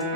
No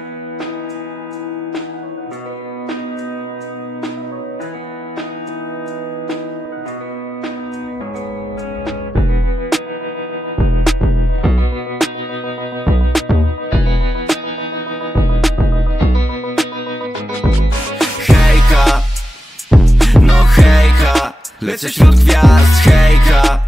Lecę wśród gwiazd, hejka.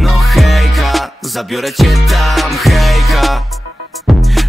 No hejka, zabiorę cię tam, hejka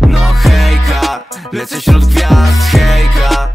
No hejka, lecę wśród gwiazd, hejka.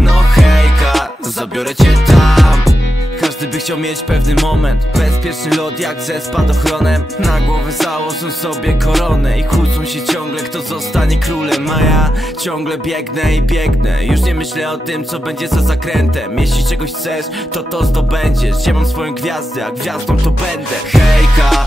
No hejka, zabiorę cię tam. Każdy by chciał mieć pewny moment. Bezpieczny lot jak ze spadochronem. Na głowę założą sobie koronę I kłócą się ciągle kto zostanie królem. A ja ciągle biegnę i biegnę. Już nie myślę o tym co będzie za zakrętem. Jeśli czegoś chcesz to to zdobędziesz. Gdzie mam swoją gwiazdę, a gwiazdą to będę. Hejka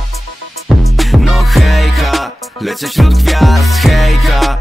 Lecę wśród gwiazd, hejka.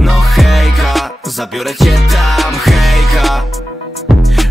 No hejka. Zabiorę cię tam, hejka.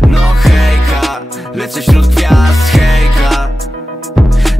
No hejka, lecę wśród gwiazd, hejka.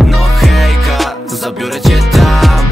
No hejka, zabiorę cię tam.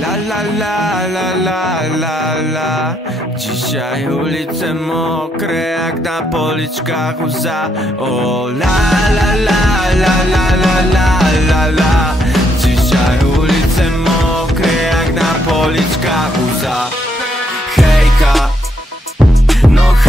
La la la la la la la. Dzisiaj ulice mokre jak na policzkach łza. O la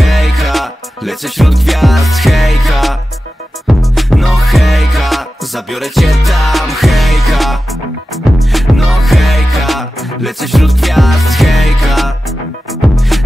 hejka, lecę wśród gwiazd, hejka. No hejka, zabiorę cię tam, hejka. No hejka, lecę wśród gwiazd, hejka.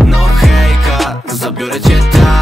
No hejka, zabiorę cię tam